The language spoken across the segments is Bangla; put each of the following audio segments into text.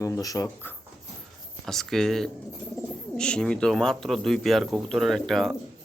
দর্শক, আজকে সীমিত মাত্র দুই পেয়ার কবুতরের একটা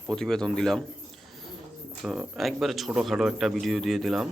প্রতিবেদন দিলাম। তো একবারে ছোটোখাটো একটা ভিডিও দিয়ে দিলাম,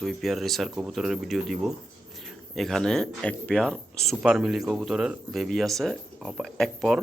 দুই পেয়ার রেসার কবুতরের ভিডিও দিব। এখানে এক পেয়ার সুপার মিলি কবুতরের বেবি আছে এক পর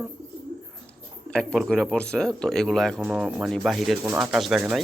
এক পর করে পড়ছে। তো এগুলো এখনও মানে বাহিরের কোনো আকাশ দেখে নাই,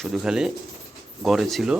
শুধু খালি ঘরে ছিল,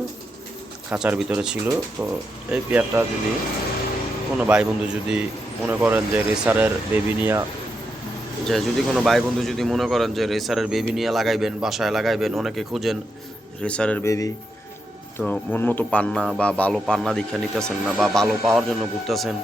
খাঁচার ভিতরে ছিল। তো এই পেয়ারটা যদি কোনো ভাই বন্ধু যদি মনে করেন যে রেসারের বেবি নিয়া, যে যদি কোনো ভাই বন্ধু যদি মনে করেন যে রেসারের বেবি নিয়ে লাগাইবেন, বাসায় লাগাইবেন, অনেকে খুঁজেন রেসারের বেবি, তো মন মতো পান না বা ভালো পান না দীক্ষা নিতেছেন না বা ভালো পাওয়ার জন্য ঘুরতেছেন,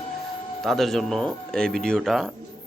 তাদের জন্য এই ভিডিওটা,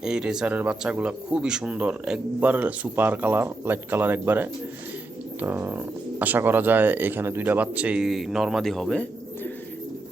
এই রেসারের বাচ্চাগুলো খুবই সুন্দর, একবার সুপার কালার, লাইট কালার একবারে। তো আশা করা যায় এখানে দুইটা বাচ্চাই নর্মাদি হবে।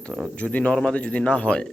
তো যদি নর্মাদি যদি না হয়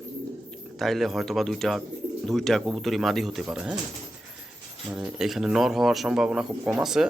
তাইলে হয়তো বা দুইটা দুইটা কবুতরই মাদি হতে পারে হ্যাঁ? মানে এখানে নর হওয়ার সম্ভাবনা খুব কম আছে,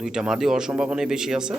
দুইটা মাদি হওয়ার সম্ভাবনাই বেশি আছে।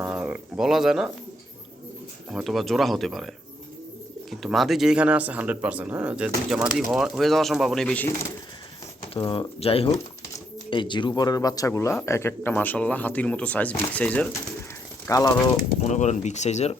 আর বলা যায় না হয়তো বা জোড়া হতে পারে। কিন্তু মাদি যেইখানে আছে, হান্ড্রেড পার্সেন্ট হ্যাঁ? যে দুইটা মাদি হওয়া, হয়ে যাওয়ার সম্ভাবনাই বেশি। তো যাই হোক, এই জিরু পরের বাচ্চাগুলা, এক একটা মাসাল্লাহ হাতির মতো সাইজ বিগ সাইজের কালারও মনে করেন বিগ সাইজের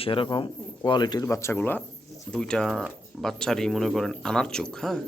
সেরকম কোয়ালিটির বাচ্চাগুলা দুইটা বাচ্চারই মনে করেন আনার চোখ হ্যাঁ?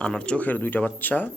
আনার চোখের দুইটা বাচ্চা।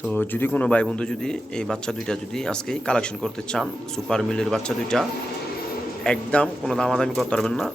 তো যদি কোনো ভাই বন্ধু যদি এই বাচ্চা দুইটা যদি আজকেই কালেকশন করতে চান সুপার মিলের বাচ্চা দুইটা, একদম কোনো দামাদামি করতে পারবেন না।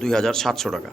দুই হাজার সাতশো টাকা।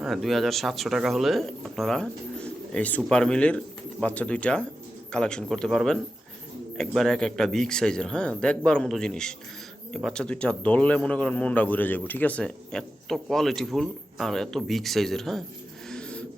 হ্যাঁ দুই হাজার সাতশো টাকা হলে আপনারা এই সুপার মিলের বাচ্চা দুইটা কালেকশন করতে পারবেন। একবার এক একটা বিগ সাইজের হ্যাঁ? দেখবার মতো জিনিস। এই বাচ্চা দুইটা দললে মনে করেন মনটা ঘুরে যাব ঠিক আছে? এত কোয়ালিটিফুল আর এত বিগ সাইজের হ্যাঁ?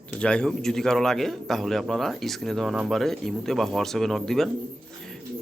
তো যাই হোক, যদি কারও লাগে, তাহলে আপনারা স্ক্রিনে দেওয়া নাম্বারে ইমুতে বা হোয়াটসঅ্যাপে নক দিবেন।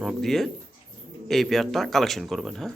নক দিয়ে এই পেয়ারটা কালেকশন করবেন হ্যাঁ?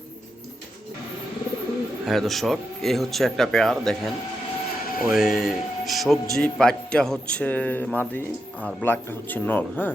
হ্যাঁ দর্শক এই হচ্ছে একটা পেয়ার দেখেন। ওই সবজি পাইটটা হচ্ছে মাদি আর ব্ল্যাকটা হচ্ছে নর হ্যাঁ?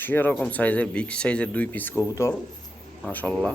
সেরকম সাইজের বিগ সাইজের দুই পিস কবুতর মাশাল্লাহ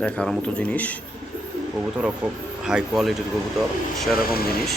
দেখার মতো জিনিস। কবুতরও খুব হাই কোয়ালিটির কবুতর, সেরকম জিনিস।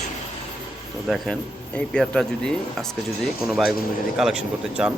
তো দেখেন, এই পেয়ারটা যদি আজকে যদি কোনো ভাই বন্ধু যদি কালেকশন করতে চান,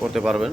করতে পারবেন।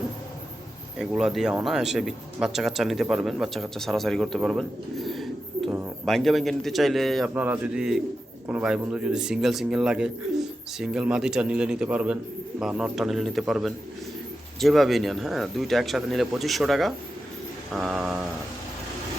এগুলা দিয়ে অনায়াসে বি- বাচ্চা কাচ্চা নিতে পারবেন, বাচ্চা কাচ্চা সারাসারি করতে পারবেন। তো ব্যাংকে ব্যাংকে নিতে চাইলে আপনারা যদি কোনো ভাই বন্ধু যদি সিঙ্গেল সিঙ্গেল লাগে সিঙ্গেল মাদিটা নিলে নিতে পারবেন বা নটটা নিলে নিতে পারবেন। যেভাবেই নেন হ্যাঁ দুইটা একসাথে নিলে পঁচিশশো টাকা।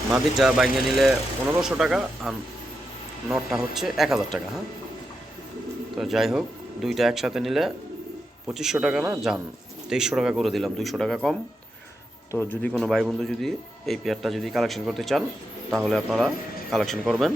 মাদিটা বাইঙ্গে নিলে পনেরোশো টাকা আর নটটা হচ্ছে এক হাজার টাকা হ্যাঁ? তো যাই হোক, দুইটা একসাথে নিলে পঁচিশশো টাকা না, যান, তেইশশো টাকা করে দিলাম, দুইশো টাকা কম। তো যদি কোনো ভাই বন্ধু যদি এই পেয়ারটা যদি কালেকশন করতে চান, তাহলে আপনারা কালেকশন করবেন।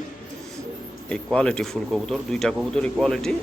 এই কোয়ালিটি ফুল কবুতর, দুইটা কবুতরই কোয়ালিটি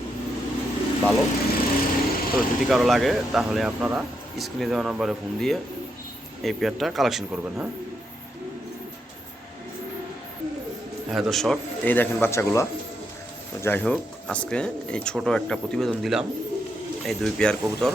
ভালো। তো যদি কারও লাগে, তাহলে আপনারা স্ক্রিনে দেওয়া নাম্বারে ফোন দিয়ে এই পেয়ারটা কালেকশন করবেন হ্যাঁ? হ্যাঁ দর্শক, এই দেখেন বাচ্চাগুলা। যাই হোক, আজকে এই ছোট একটা প্রতিবেদন দিলাম, এই দুই পেয়ার কবুতর।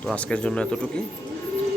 তো আজকের জন্য এতটুকুই।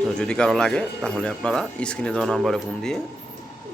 তো যদি কারও লাগে, তাহলে আপনারা স্ক্রিনে দেওয়া নাম্বারে ফোন দিয়ে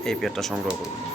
এই পেয়ারটা সংগ্রহ করবেন।